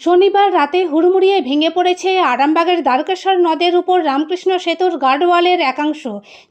শনিবার রাতে হুড়মুড়িয়ে ভেঙে পড়েছে আরামবাগের দ্বারকেশ্বর নদের উপর রামকৃষ্ণ সেতুর গার্ডওয়ালের একাংশ।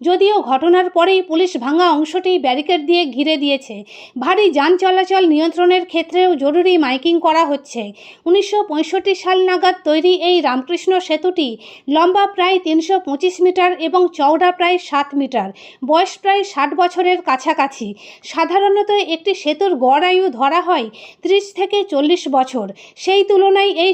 যদিও ঘটনার পরেই পুলিশ ভাঙা অংশটি ব্যারিকেড দিয়ে ঘিরে দিয়েছে। ভারী যান চলাচল নিয়ন্ত্রণের ক্ষেত্রেও জরুরি মাইকিং করা হচ্ছে। উনিশশো পঁয়ষট্টি সাল নাগাদ তৈরি এই রামকৃষ্ণ সেতুটি লম্বা প্রায় তিনশো পঁচিশ মিটার এবং চওড়া প্রায় সাত মিটার। বয়স প্রায় ষাট বছরের কাছাকাছি। সাধারণত একটি সেতুর গড় আয়ু ধরা হয় ত্রিশ থেকে চল্লিশ বছর। সেই তুলনায় এই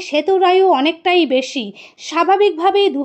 সেতুর আয়ু অনেকটাই বেশি। স্বাভাবিকভাবেই দু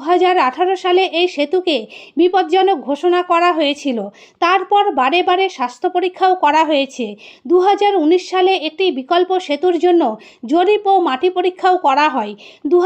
সালে এই সেতুকে বিপজ্জনক ঘোষণা করা হয়েছিল। তারপর বারে বারে স্বাস্থ্য পরীক্ষাও করা হয়েছে। দু হাজার উনিশ সালে একটি বিকল্প সেতুর জন্য জরিপ ও মাটি পরীক্ষাও করা হয়। দু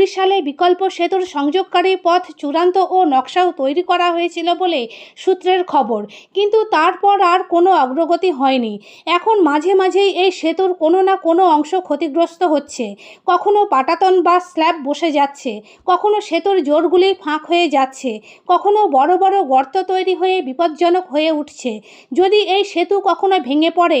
সালে বিকল্প সেতুর সংযোগকারী পথ চূড়ান্ত ও নকশাও তৈরি করা হয়েছিল বলে সূত্রের খবর। কিন্তু তারপর আর কোনো অগ্রগতি হয়নি। এখন মাঝে মাঝেই এই সেতুর কোনো না কোনো অংশ ক্ষতিগ্রস্ত হচ্ছে। কখনো পাটাতন বা স্ল্যাব বসে যাচ্ছে, কখনো সেতুর জোরগুলি ফাঁক হয়ে যাচ্ছে, কখনো বড় বড় গর্ত তৈরি হয়ে বিপজ্জনক হয়ে উঠছে। যদি এই সেতু কখনো ভেঙে পড়ে,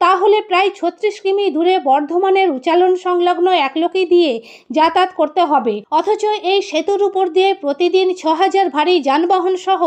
তাহলে প্রায় ছত্রিশ কিমি দূরে বর্ধমানের উচালন সংলগ্ন একলোকি দিয়ে যাতায়াত করতে হবে। অথচ এই সেতুর উপর দিয়ে প্রতিদিন ছ হাজার ভারী যানবাহন সহ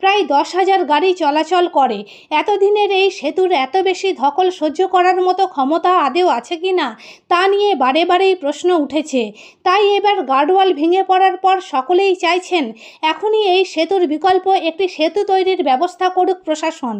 প্রায় দশ হাজার গাড়ি চলাচল করে। এতদিনের এই সেতুর এত বেশি ধকল সহ্য করার মতো ক্ষমতা আদেও আছে কি না তা নিয়ে বারে বারেই প্রশ্ন উঠেছে। তাই এবার গার্ডওয়াল ভেঙে পড়ার পর সকলেই চাইছেন এখনই এই সেতুর বিকল্প একটি সেতু তৈরির ব্যবস্থা করুক প্রশাসন।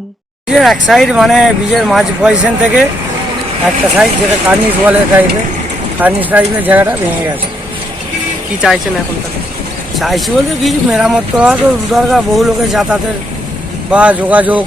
ব্রিজের এক সাইড মানে ব্রিজের মাঝ পজিশন থেকে একটা সাইড যেটা কার্নিস বলে টাইপের কার্নিস টাইপের জায়গাটা ভেঙে গেছে। কি চাইছেন এখন চাইছি বলতে ব্রিজ মেরামত করা তো দরকার বহু লোকের যাতায়াতের বা যোগাযোগ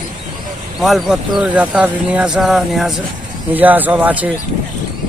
মালপত্র যাতায়াত নিয়ে আসা নিয়ে আসা নিয়ে যাওয়া সব আছে।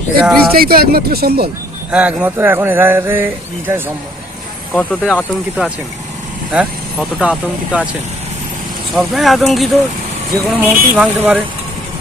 এই এটা ব্রিজটাই তো একমাত্র সম্বল। হ্যাঁ একমাত্র এখন এধারে ব্রিজটাই সম্ভব কতটা আতঙ্কিত আছেন? হ্যাঁ? কতটা আতঙ্কিত আছেন? সবাই আতঙ্কিত যে কোনো মুহূর্তেই ভাঙতে পারে।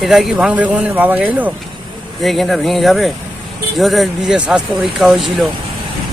এটাই কি ভাঙবে কোনোদিন? বাবা গেলো যে এখানটা ভেঙে যাবে? যেহেতু ব্রিজের স্বাস্থ্য পরীক্ষা হয়েছিল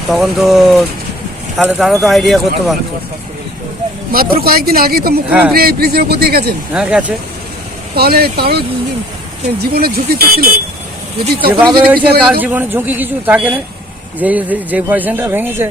তখন তো তাহলে তারা তো আইডিয়া করতে পারতো। মাত্র কয়েকদিন আগেই তো মুখ্যমন্ত্রী এই ব্রিজের উপর দিয়ে গেছেন। হ্যাঁ গেছে। তাহলে তারও জীবনের ঝুঁকি তো ছিল। যদি যেভাবে হয়েছে তার জীবনে ঝুঁকি কিছু থাকে না। যে যে পয়সাটা ভেঙেছে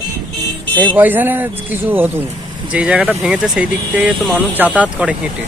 সেই পয়সানে কিছু হতো না। যেই জায়গাটা ভেঙেছে সেই দিক থেকে তো মানুষ যাতায়াত করে হেঁটে।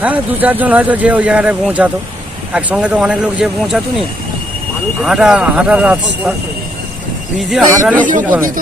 হ্যাঁ দু চারজন হয়তো যে ওই জায়গাটায় পৌঁছাতো। একসঙ্গে তো অনেক লোক যে পৌঁছাতো নি হাঁটা হাঁটার রাস্তা। ব্রিজ এই হাঁটালে খুব তো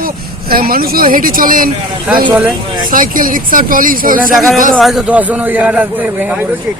মানুষও হেঁটে চলেন। হ্যাঁ, চলে। সাইকেল রিক্সা ট্রলি সব- দেখা যেত হয়তো দশজন ওই জায়গাটাতে ভেঙে পড়েছে।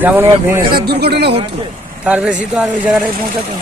যেমন এটা দুর্ঘটনা হতো তার বেশি তো আর ওই জায়গাটায় পৌঁছাতো না।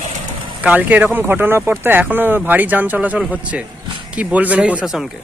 কালকে এরকম ঘটনার পর তো এখনও ভারী যান চলাচল হচ্ছে। কি বলবেন সেই- প্রশাসনকে?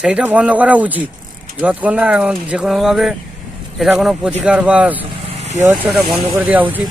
সেইটা বন্ধ করা উচিত। যতক্ষণ না এখন যে কোনোভাবে এটা কোনো প্রতিকার বা ইয়ে হচ্ছে ওটা বন্ধ করে দেওয়া উচিত।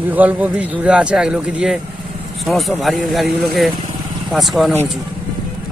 বিকল্প বীজ দূরে আছে এগুলোকে দিয়ে সমস্ত ভারী গাড়িগুলোকে পাস করানো উচিত।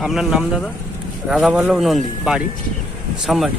আপনার নাম দাদা? রাধাবল্লভ নন্দী। বাড়ি? সাম্বাটি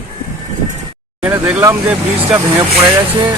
এখানে দেখলাম যে ব্রিজটা ভেঙে পড়ে গেছে।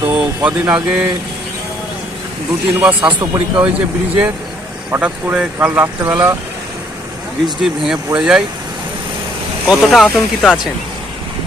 তো কদিন আগে দু তিনবার স্বাস্থ্য পরীক্ষা হয়েছে ব্রিজের হঠাৎ করে কাল রাত্রেবেলা ব্রিজটি ভেঙে পড়ে যায়। কতটা আতঙ্কিত আছেন?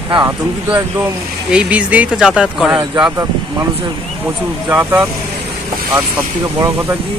হ্যাঁ আতঙ্কিত একদম। এই ব্রিজ দিয়েই তো যাতায়াত হ্যাঁ, যাতায়াত মানুষের প্রচুর যাতায়াত। আর সব থেকে বড় কথা কি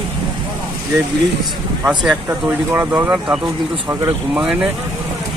যে ব্রিজ পাশে একটা তৈরি করা দরকার তাতেও কিন্তু সরকারের ঘুম ভাঙে।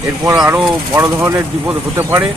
এরপর আরও বড় ধরনের বিপদ হতে পারে।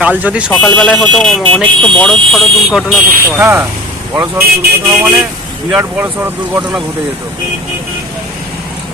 কাল যদি সকালবেলায় হতো অনেক তো বড় সড়ো দুর্ঘটনা ঘটতে পারে হ্যাঁ বড় সড়ো দুর্ঘটনা মানে বিরাট বড় সড়ো দুর্ঘটনা ঘটে যেত।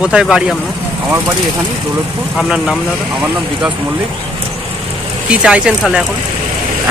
কোথায় বাড়ি আপনার? আমার বাড়ি এখানেই দৌলতপুর। আপনার নাম দাদা? আমার নাম বিকাশ মল্লিক। কি চাইছেন তাহলে এখন?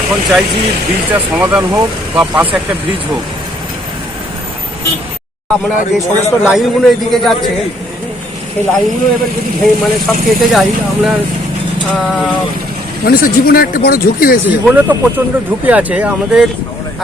এখন চাইছি ব্রিজটা সমাধান হোক বা পাশে একটা ব্রিজ হোক। আমরা যে সমস্ত লাইনগুলো এদিকে যাচ্ছে সেই লাইনগুলো এবার যদি মানে সব কেটে যায় আপনার মানুষের জীবনে একটা বড় ঝুঁকি হয়েছে। জীবনে তো প্রচণ্ড ঝুঁকি আছে। আমাদের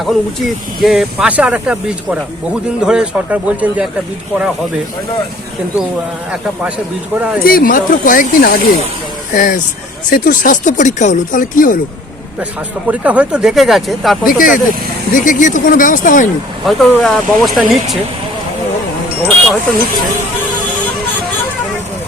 এখন উচিত যে পাশে আর একটা ব্রিজ করা। বহুদিন ধরে সরকার বলছেন যে একটা ব্রিজ করা হবে। কিন্তু একটা পাশে ব্রিজ করা এই মাত্র কয়েকদিন আগে সেতুর স্বাস্থ্য পরীক্ষা হলো তাহলে কি হলো? স্বাস্থ্য পরীক্ষা হয়তো দেখে গেছে তারপর দেখে দেখে গিয়ে তো কোনো ব্যবস্থা হয়নি। হয়তো ব্যবস্থা নিচ্ছে। ব্যবস্থা হয়তো নিচ্ছে।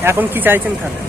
এখন কি চাইছেন তাহলে?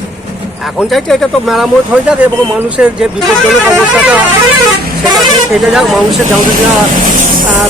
এখন চাইছে এটা তো মেরামত হয়ে যাক এবং মানুষের যে বিপজ্জনক অবস্থাটা কেটে যাক মানুষের না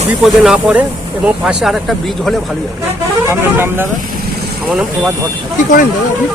বিপদে না পড়ে এবং পাশে আর একটা ব্রিজ হলে ভালোই হবে। আপনার নাম দাদা? আমার নাম প্রভাত ভট্টাচার্য কি করেন দাদা আপনি?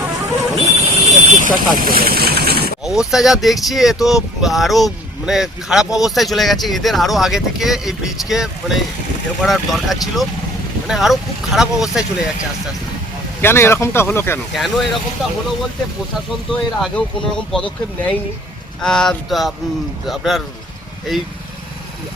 টুকটাক কাজ করে অবস্থা যা দেখছি এ তো আরও মানে খারাপ অবস্থায় চলে গেছে। এদের আরও আগে থেকে এই ব্রিজকে মানে ইয়ে করার দরকার ছিল। মানে আরও খুব খারাপ অবস্থায় চলে যাচ্ছে আস্তে আস্তে। কেন এরকমটা হলো কেন? কেন এরকমটা হলো বলতে প্রশাসন তো এর আগেও কোনো রকম পদক্ষেপ নেয়নি। আপনার এই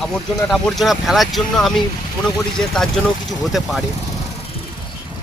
আবর্জনা আবর্জনা ফেলার জন্য আমি মনে করি যে তার জন্য কিছু হতে পারে।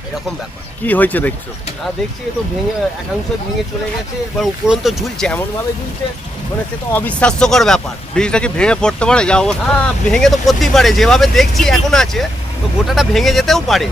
এরকম ব্যাপার। কি হয়েছে দেখছ? না দেখছি এ তো ভেঙে একাংশ ভেঙে চলে গেছে এবার উপরন্ত ঝুলছে এমনভাবে ঝুলছে মানে সে তো অবিশ্বাস্যকর ব্যাপার। ব্রিজটা কি ভেঙে পড়তে পারে? যা অবস্থা। হ্যাঁ ভেঙে তো পড়তেই পারে যেভাবে দেখছি এখন আছে তো গোটাটা ভেঙে যেতেও পারে।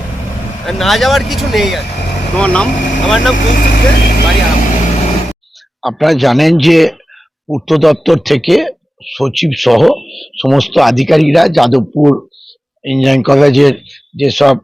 আর না যাওয়ার কিছু নেই আর। কি। তোমার নাম? আমার নাম কৌশিক দে, বাড়ি আরাম আপনারা জানেন যে পূর্ত দপ্তর থেকে সচিব সহ সমস্ত আধিকারিকরা, যাদবপুর ইঞ্জিনিয়ারিং কলেজের যেসব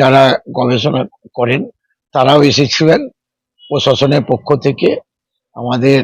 যারা গবেষণা করেন, তারাও এসেছিলেন প্রশাসনের পক্ষ থেকে। আমাদের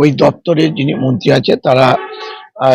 ওই দপ্তরের যিনি মন্ত্রী আছে তারা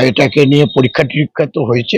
এটাকে নিয়ে পরীক্ষা টরীক্ষা তো হয়েছে।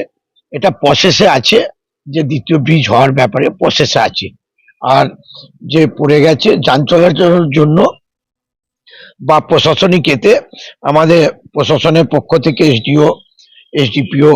এটা প্রসেসে আছে, যে দ্বিতীয় ব্রিজ হওয়ার ব্যাপারে প্রসেসে আছে। আর যে পড়ে গেছে, যান চলাচলের জন্য বা প্রশাসনিক এতে আমাদের প্রশাসনের পক্ষ থেকে এসডিও এসডিপিও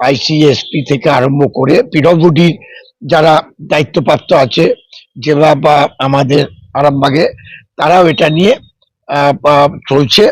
আইসিএসপি থেকে আরম্ভ করে পিডব্লিউডির যারা দায়িত্বপ্রাপ্ত আছে জেলা বা আমাদের আরামবাগে তারাও এটা নিয়ে চলছে।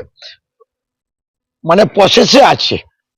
মানে প্রসেসে আছে।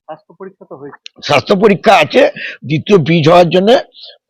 স্বাস্থ্য পরীক্ষা তো হয়েছে। স্বাস্থ্য পরীক্ষা আছে দ্বিতীয় বীজ হওয়ার জন্য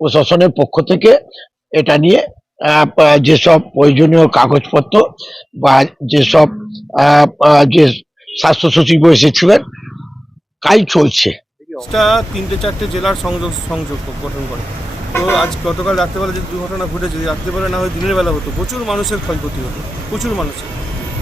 প্রশাসনের পক্ষ থেকে এটা নিয়ে যেসব প্রয়োজনীয় কাগজপত্র বা যেসব যে স্বাস্থ্য সচিব এসেছিলেন কাজ চলছে। তিনটে, চারটে জেলার সংযোগ সংযোগ গঠন করে। তো আজ গতকাল রাত্রেবেলা যে দুর্ঘটনা ঘটেছে রাত্রেবেলা না হয় দিনের বেলা হতো, প্রচুর মানুষের ক্ষয়ক্ষতি হতো, প্রচুর মানুষের।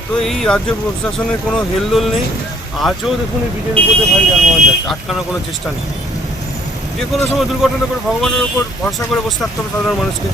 তো এই রাজ্য প্রশাসনের কোনো হেলদোল নেই। আজও দেখুন এই ব্রিজের উপর ভারী যানবাহন যাচ্ছে, আটকানোর কোনো চেষ্টা নেই। যে কোনো সময় দুর্ঘটনা করে ভগবানের উপর ভরসা করে বসে থাকতে হবে সাধারণ মানুষকে।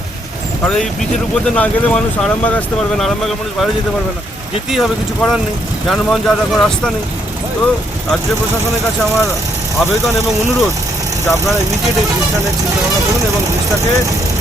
আর এই ব্রিজের উপর দিয়ে না গেলে মানুষ আরামবাগ আসতে পারবে না আরামবাগের মানুষ বাইরে যেতে পারবে না। যেতেই হবে কিছু করার নেই। যানবাহন যা রাখার রাস্তা নেই। তো রাজ্য প্রশাসনের কাছে আমার আবেদন এবং অনুরোধ যে আপনারা ইমিডিয়েট এই ব্রিজটা নিয়ে চিন্তা ভাবনা করুন এবং ব্রিজটাকে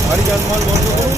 ভারী যানবাহন বন্ধ করুন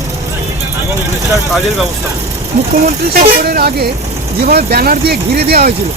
এবং ব্রিজটার কাজের ব্যবস্থা করুন। মুখ্যমন্ত্রী সফরের আগে যেভাবে ব্যানার দিয়ে ঘিরে দেওয়া হয়েছিল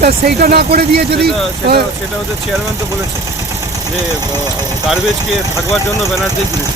তা সেইটা না করে দিয়ে যদি সেটা- হচ্ছে চেয়ারম্যান তো বলেছে যে গার্বেজকে থাকবার জন্য ব্যানার দিয়ে ঘিরেছে।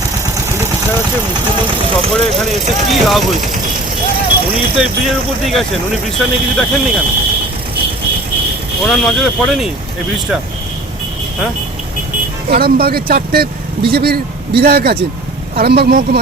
বিষয় হচ্ছে মুখ্যমন্ত্রী সফরে এখানে এসে কী লাভ হয়েছে? উনি তো এই ব্রিজের উপর দিয়ে গেছেন উনি ব্রিজটা নিয়ে কিছু দেখেননি কেন? ওনার নজরে পড়েনি এই ব্রিজটা? হ্যাঁ? আরামবাগে চারটে বিজেপির বিধায়ক আছেন। আরামবাগ মহকুমা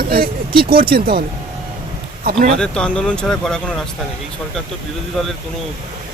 কি করছেন তাহলে? আমাদের তো আন্দোলন ছাড়া করার কোনো রাস্তা নেই। এই সরকার তো বিরোধী দলের কোনো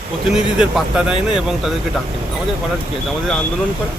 প্রতিনিধিদের পাত্তা দেয় না এবং তাদেরকে ডাকে না। আমাদের করার কি আছে? আমাদের আন্দোলন করা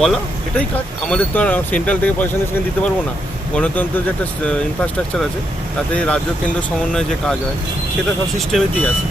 বলা এটাই কাজ। আমাদের তো আর সেন্ট্রাল থেকে পয়সা নিয়ে সেখানে দিতে পারব না। গণতন্ত্রের যে একটা ইনফ্রাস্ট্রাকচার আছে তাতে রাজ্য কেন্দ্র সমন্বয়ে যে কাজ হয় সেটা সব সিস্টেমেতেই আছে।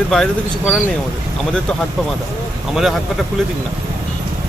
এর বাইরে তো কিছু করার নেই আমাদের। আমাদের তো হাত পা বাঁধা। আমাদের হাত পাটা খুলে দিন না।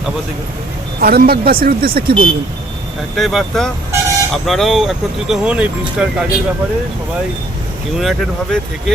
তারপর দেখবেন আরামবাগবাসীর উদ্দেশ্যে কি বলবেন? একটাই বার্তা আপনারাও একত্রিত হন এই ব্রিজটার কাজের ব্যাপারে। সবাই ইউনাইটেডভাবে থেকে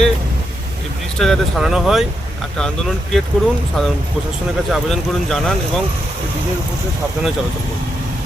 এই ব্রিজটা যাতে সারানো হয় একটা আন্দোলন ক্রিয়েট করুন সাধারণ প্রশাসনের কাছে আবেদন করুন জানান এবং এই ব্রিজের উপর সাবধানে চলাচল করুন।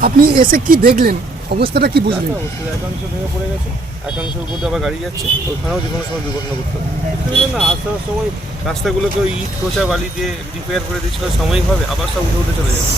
আপনি এসে কি দেখলেন? অবস্থাটা কি বুঝলেন? অবশ্যই একাংশ ভেঙে পড়ে গেছে একাংশের উপর আবার গাড়ি যাচ্ছে ওইখানেও যে কোনো সময় দুর্ঘটনা ঘটতে পারে। না, আসার সময় রাস্তাগুলোকে ইট খোঁচা বালি দিয়ে রিপেয়ার করে দিচ্ছিল সাময়িকভাবে আবার সব উঠে উঠে চলে যাচ্ছে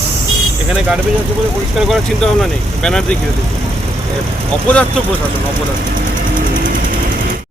এখানে গার্বেজ আছে বলে পরিষ্কার করার চিন্তা ভাবনা নেই, ব্যানার দিয়ে ঘিরে দিচ্ছে অপদার্থ প্রশাসন, অপদার্থ।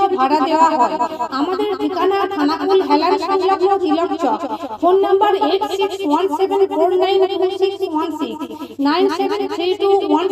জন্য ভাড়া দেওয়া হয়। আমাদের ঠিকানা থানাকুল সংলগ্ন Tilak Chak. Phone number eight six one seven four nine one three one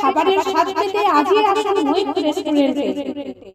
খাবারের স্বাদ পেতে আজই আসুন রেস্টুরেন্টে